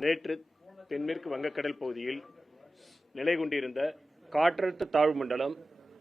நேற்று தென்மேற்கு வங்கக்கடல் பகுதியில் நிலை கொண்டிருந்த காற்றழுத்த தாழ்வு மண்டலம்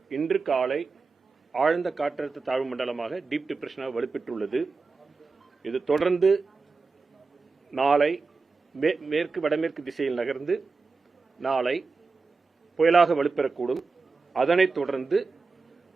இன்று காலை ஆழ்ந்த காற்றழுத்த தாழ்வு மண்டலமாக டீப் டிப்ரெஷனாக வலுப்பெற்றுள்ளது. இது தொடர்ந்து நாளை மே- மேற்கு வடமேற்கு திசையில் நகர்ந்து நாளை புயலாக வலுப்பெறக்கூடும். அதனைத் தொடர்ந்து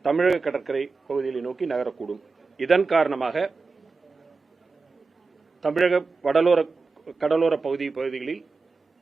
தமிழக கடற்கரை பகுதிகளை நோக்கி நகரக்கூடும். இதன் காரணமாக தமிழக வடலோர கடலோர பகுதி பகுதிகளில்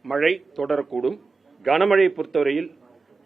மழை தொடரக்கூடும். கனமழையை பொறுத்தவரையில்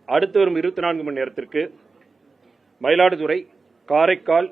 அடுத்து வரும் இருபத்தி நான்கு மணி நேரத்திற்கு மயிலாடுதுறை காரைக்கால்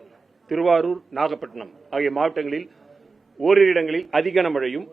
திருவாரூர் நாகப்பட்டினம் ஆகிய மாவட்டங்களில் ஓரிரு இடங்களில் அதிக கனமழையும்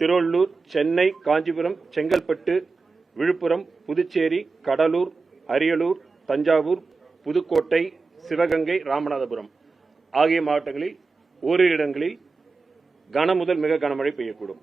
திருவள்ளூர் சென்னை காஞ்சிபுரம் செங்கல்பட்டு விழுப்புரம் புதுச்சேரி கடலூர் அரியலூர் தஞ்சாவூர் புதுக்கோட்டை சிவகங்கை ராமநாதபுரம் ஆகிய மாவட்டங்களில் ஓரிரு இடங்களில் கன முதல் மிக கனமழை பெய்யக்கூடும்.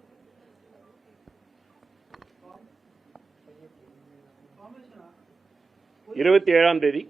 இருபத்தி ஏழாம் தேதி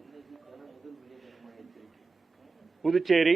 புதுச்சேரி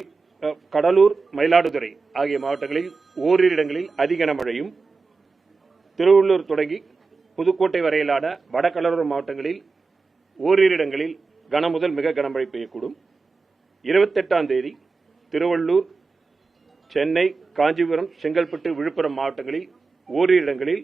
கடலூர் மயிலாடுதுறை ஆகிய மாவட்டங்களில் ஓரிரு இடங்களில் அதிக கனமழையும் திருவள்ளூர் தொடங்கி புதுக்கோட்டை வரையிலான வடகடலோர மாவட்டங்களில் ஓரிரு இடங்களில் கன முதல் மிக கனமழை பெய்யக்கூடும். இருபத்தெட்டாம் தேதி திருவள்ளூர் சென்னை காஞ்சிபுரம் செங்கல்பட்டு விழுப்புரம் மாவட்டங்களில் ஓரிரு இடங்களில்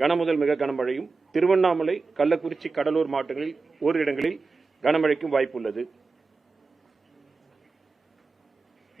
கனமுதல் மிக கனமழையும் திருவண்ணாமலை கள்ளக்குறிச்சி கடலூர் மாவட்டங்களில் ஓரிரு இடங்களில் கனமழைக்கும் வாய்ப்புள்ளது.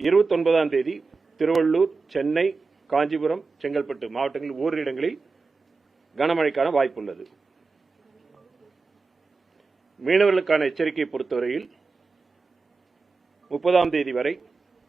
இருபத்தொன்பதாம் தேதி திருவள்ளூர் சென்னை காஞ்சிபுரம் செங்கல்பட்டு மாவட்டங்களில் ஓரிரு இடங்களில் கனமழைக்கான வாய்ப்புள்ளது. மீனவர்களுக்கான எச்சரிக்கையை பொறுத்தவரையில் முப்பதாம் தேதி வரை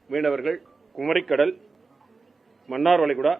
மீனவர்கள் குமரிக்கடல் மன்னார் வளைகுடா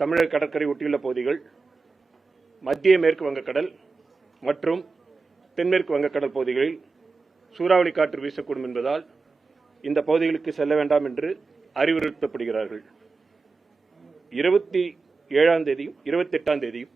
தமிழக கடற்கரை ஒட்டியுள்ள பகுதிகள் மத்திய மேற்கு வங்கக்கடல் மற்றும் தென்மேற்கு வங்கக்கடல் பகுதிகளில் சூறாவளி காற்று வீசக்கூடும் என்பதால் இந்த பகுதிகளுக்கு செல்ல வேண்டாம் என்று அறிவுறுத்தப்படுகிறார்கள். இருபத்தி ஏழாம் தேதியும் இருபத்தி எட்டாம் தேதியும்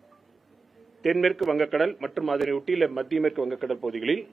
தென்மேற்கு வங்கக்கடல் மற்றும் அதனை ஒட்டியுள்ள மத்திய மேற்கு வங்கக்கடல் பகுதிகளில்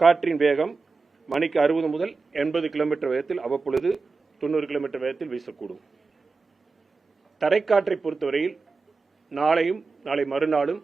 காற்றின் வேகம் மணிக்கு அறுபது முதல் எண்பது கிலோமீட்டர் வேகத்தில் அவ்வப்பொழுது தொண்ணூறு கிலோமீட்டர் வேகத்தில் வீசக்கூடும். தரைக்காற்றை பொறுத்தவரையில் நாளையும் நாளை மறுநாளும்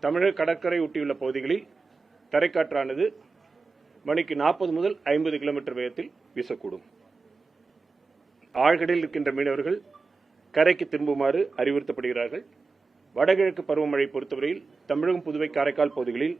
தமிழக கடற்கரை ஒட்டியுள்ள பகுதிகளில் தரைக்காற்றானது மணிக்கு நாற்பது முதல் ஐம்பது கிலோமீட்டர் வேகத்தில் வீசக்கூடும். ஆழ்கடலில் இருக்கின்ற மீனவர்கள் கரைக்கு திரும்புமாறு அறிவுறுத்தப்படுகிறார்கள். வடகிழக்கு பருவமழை பொறுத்தவரையில் தமிழகம் புதுவை காரைக்கால் பகுதிகளில்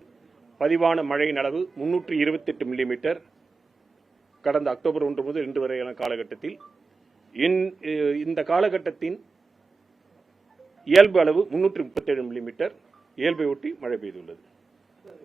பதிவான மழையின் அளவு முன்னூற்று இருபத்தெட்டு மில்லிமீட்டர் கடந்த அக்டோபர் ஒன்று முதல் இன்று வரையான காலகட்டத்தில் இன்- இந்த காலகட்டத்தின் இயல்பு அளவு முன்னூற்றி முப்பத்தேழு மில்லிமீட்டர் இயல்பை ஒட்டி மழை பெய்துள்ளது.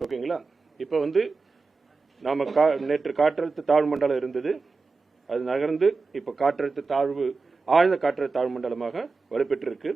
ஓகேங்களா? இப்போ வந்து நாம் கா நேற்று காற்றழுத்த தாழ்வு மண்டலம் இருந்தது. அது நகர்ந்து இப்போ காற்றழுத்த தாழ்வு ஆழ்ந்த காற்றழுத்த தாழ்வு மண்டலமாக வலுப்பெற்றிருக்கு.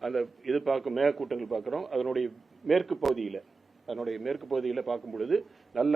அந்த இது பார்க்க மேகக்கூட்டங்கள் பார்க்குறோம். அதனுடைய மேற்கு பகுதியில் அதனுடைய மேற்கு பகுதியில் பார்க்கும் பொழுது நல்ல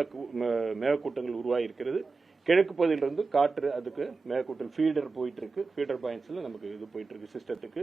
மேகக்கூட்டங்கள் உருவாகி இருக்கிறது கிழக்கு பகுதியிலிருந்து காற்று அதுக்கு மேகக்கூட்டல் ஃபீடர் போயிட்டு இருக்கு ஃபீடர் பாயிண்ட்ஸில் நமக்கு இது போயிட்டு இருக்கு சிஸ்டத்துக்கு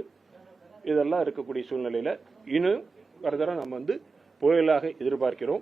இதெல்லாம் இருக்கக்கூடிய சூழ்நிலையில் இன்னும் ஃபர்தராக நம்ம வந்து புயலாக எதிர்பார்க்கிறோம்.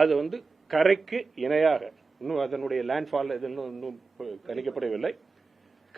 அது வந்து கரைக்கு இணையாக இன்னும் அதனுடைய லேண்ட்ஃபால் இதெல்லாம் இன்னும் கணிக்கப்படவில்லை.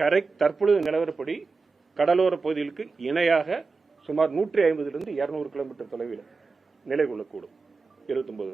கரை தற்பொழுது நிலவரப்படி கடலோர பகுதிகளுக்கு இணையாக சுமார் நூற்றி ஐம்பதுலேருந்து இருநூறு கிலோமீட்டர் தொலைவில் நிலை கொள்ளக்கூடும் இருபத்தொன்பது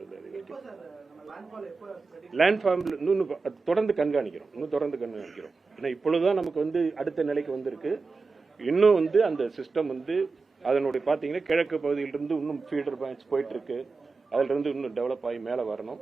லேண்ட்ஃபார்ம் இன்னும் இன்னும் தொடர்ந்து கண்காணிக்கிறோம். இன்னும் தொடர்ந்து கண்காணிக்கிறோம். ஏன்னா இப்பொழுதுதான் நமக்கு வந்து அடுத்த நிலைக்கு வந்திருக்கு. இன்னும் வந்து அந்த சிஸ்டம் வந்து அதனுடைய பார்த்தீங்கன்னா கிழக்கு பகுதியிலிருந்து இன்னும் ஃபீடர் பாயிண்ட்ஸ் போயிட்டு இருக்கு அதுல இருந்து இன்னும் டெவலப் ஆகி மேலே வரணும்.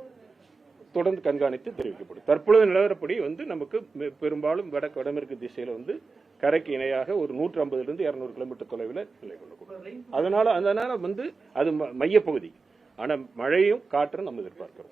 தொடர்ந்து கண்காணித்து தெரிவிக்கப்படும். தற்பொழுது நிலவரப்படி வந்து நமக்கு பெரும்பாலும் வடக்கு வடமேற்கு திசையில வந்து கரைக்கு இணையாக ஒரு நூற்று ஐம்பதுலேருந்து இரநூறு கிலோமீட்டர் தொலைவில் நிலை கொள்ளக்கூடும் அதனால அதனால வந்து அது மையப்பகுதி. ஆனா மழையும் காற்றும் நம்ம எதிர்பார்க்கிறோம்.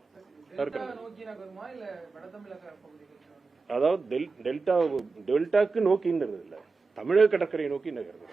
அதாவது டெல் டெல்டா டெல்டாக்கு நோக்கின்றது இல்ல. தமிழக கடற்கரையை நோக்கி நகருது.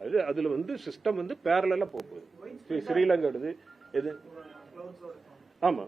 அது அதுல வந்து சிஸ்டம் வந்து பேரலா போகுது. ஸ்ரீ- ஸ்ரீலங்கா இது இது ஆமா.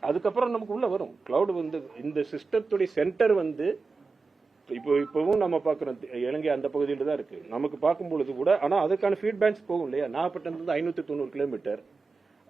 அதுக்கப்புறம் நமக்கு உள்ள வரும். கிளவுட் வந்து இந்த சிஸ்டத்துடைய சென்டர் வந்து இப்போ இப்பவும் நம்ம பார்க்குறோம். இலங்கை அந்த பகுதியில் தான் இருக்கு. நமக்கு பார்க்கும் பொழுது கூட ஆனா அதுக்கான ஃபீட்பேக்ஸ் போகும் இல்லையா? நாகப்பட்டினத்துல ஐநூத்தி தொண்ணூறு கிலோமீட்டர்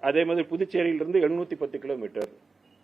அதே மாதிரி புதுச்சேரியிலிருந்து எழுநூத்தி பத்து கிலோமீட்டர்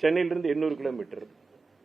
சென்னையிலிருந்து எண்ணூறு கிலோமீட்டர்.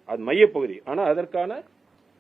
அது மையப்பகுதி. ஆனால் அதற்கான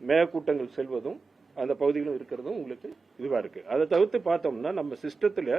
மேகக்கூட்டங்கள் செல்வதும் அந்த பகுதிகளும் இருக்கிறதும் உங்களுக்கு இதுவாக இருக்கு. அதை தவிர்த்து பார்த்தோம்னா நம்ம சிஸ்டத்தில்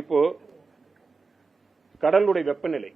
இப்போ கடலுடைய வெப்பநிலை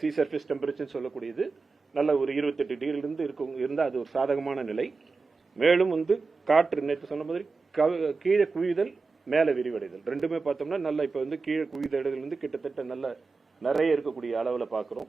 சி சர்ஃபேஸ் டெம்பரேச்சர் சொல்லக்கூடியது நல்ல ஒரு இருபத்தெட்டு டிகிரிலிருந்து இருக்கும் இருந்தால் அது ஒரு சாதகமான நிலை. மேலும் வந்து காற்று நேற்று சொன்ன மாதிரி கீழே குவிதல் மேலே விரிவடைதல். ரெண்டுமே பார்த்தோம்னா நல்ல இப்போ வந்து கீழே குவித குவிதல்லேருந்து கிட்டத்தட்ட நல்ல நிறைய இருக்கக்கூடிய அளவில் பார்க்குறோம்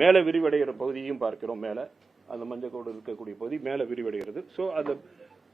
மேலே விரிவடைகிற பகுதியும் பார்க்கிறோம் மேலே. அந்த மஞ்சள் கோடு இருக்கக்கூடிய பகுதி மேலே விரிவடைகிறது. ஸோ அந்த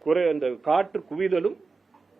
குறை அந்த காற்று குவிதலும்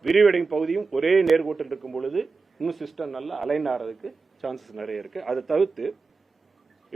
விரிவடையும் பகுதியும் ஒரே நேர்கோட்டில் இருக்கும் பொழுது இன்னும் சிஸ்டம் நல்லா அலைன் ஆகிறதுக்கு சான்சஸ் நிறைய இருக்குது அதை தவிர்த்து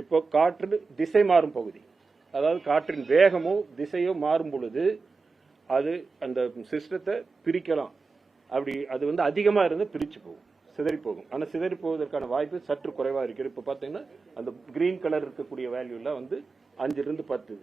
இப்போ காற்று திசை மாறும் பகுதி. அதாவது காற்றின் வேகமோ திசையோ மாறும் பொழுது அது அந்த சிஸ்டத்தை பிரிக்கலாம். அப்படி அது வந்து அதிகமாக இருந்து பிரிச்சு போகும் சிதறி போகும். ஆனால் சிதறி போவதற்கான வாய்ப்பு சற்று குறைவாக இருக்குது இப்போ பார்த்தீங்கன்னா அந்த கிரீன் கலர் இருக்கக்கூடிய வேல்யூலாம் வந்து அஞ்சிலிருந்து பத்து.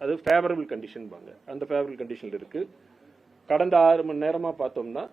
அது ஃபேவரபிள் கண்டிஷன் பாங்க. அந்த ஃபேவரபிள் கண்டிஷனில் இருக்குது கடந்த ஆறு மணி நேரமாக பார்த்தோம்னா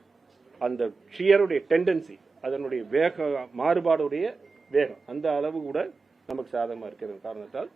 அந்த ஷியருடைய டெண்டன்சி அதனுடைய வேக மாறுபாடுடைய வேகம் அந்த அளவு கூட நமக்கு சாதகமாக இருக்கிறது. காரணத்தால்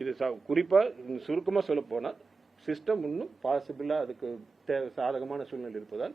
இது சா- குறிப்பாக சுருக்கமாக சொல்ல போனால் சிஸ்டம் இன்னும் பாசிபிளாக அதுக்கு தேவை சாதகமான சூழ்நிலை இருப்பதால்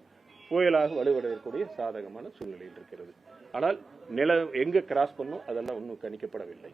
புயலாக வலுவடையக்கூடிய சாதகமான சூழ்நிலையில் இருக்கிறது. ஆனால் நில எங்க கிராஸ் பண்ணும் அதெல்லாம் ஒன்றும் கணிக்கப்படவில்லை.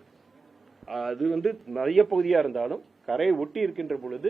அது வந்து மையப்பகுதியா இருந்தாலும் கரையை ஒட்டி இருக்கின்ற பொழுது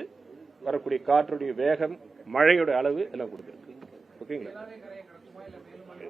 வரக்கூடிய காற்றுடைய வேகம் மழையோட அளவு எல்லாம் கொடுத்துருக்கு. ஓகேங்களா?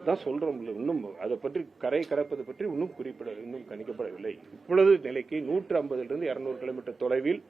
தான் சொல்றோம். இன்னும் அதை பற்றி கரை கடப்பது பற்றி இன்னும் குறிப்பிட இன்னும் கணிக்கப்படவில்லை. இப்பொழுது நிலைக்கு நூற்று ஐம்பதுலேருந்து இரநூறு கிலோமீட்டர் தொலைவில்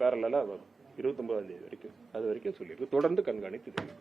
பேரலா வரும். இருபத்தொன்பதாம் தேதி வரைக்கும். அது வரைக்கும் சொல்லியிருக்கு. தொடர்ந்து கண்காணித்து தெரியும்.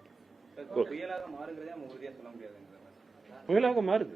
புயலாக மாறுது.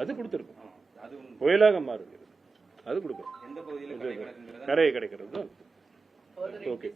அது கொடுத்துருக்கும். புயலாக மாறுது அது கொடுக்குறோம். எந்த பகுதியில கடை கிடக்குங்கிறத? கரையை கிடைக்கிறது தான். ஓகே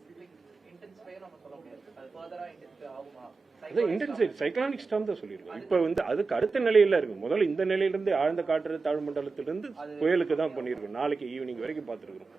intensify நம்ம சொல்ல முடியாது. அது ஃபர்தரா இன்டென்சிஃபை ஆகுமா? அதான் இன்டென்சைட் சைக்ளானிக் ஸ்டாம் தான் சொல்லியிருக்கோம். இப்போ வந்து அதுக்கு அடுத்த நிலையில இருக்கு. முதல்ல இந்த நிலையிலிருந்து ஆழ்ந்த காற்று தாழ்வு மண்டலத்திலிருந்து புயலுக்கு தான் பண்ணியிருக்கோம். நாளைக்கு ஈவினிங் வரைக்கும் பார்த்துருக்கோம்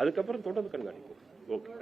அதுக்கப்புறம் தொடர்ந்து கண்காணிப்போம். ஓகே